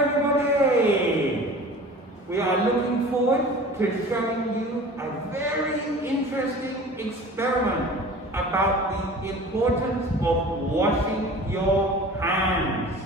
everybody! We are looking forward to showing you a very interesting experiment about the importance of washing your hands.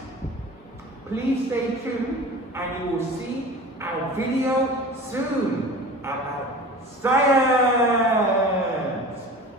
Please stay tuned and you will see our video soon about science.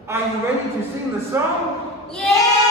Are you ready to sing the song? Yeah!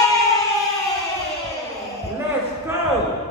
Let's go!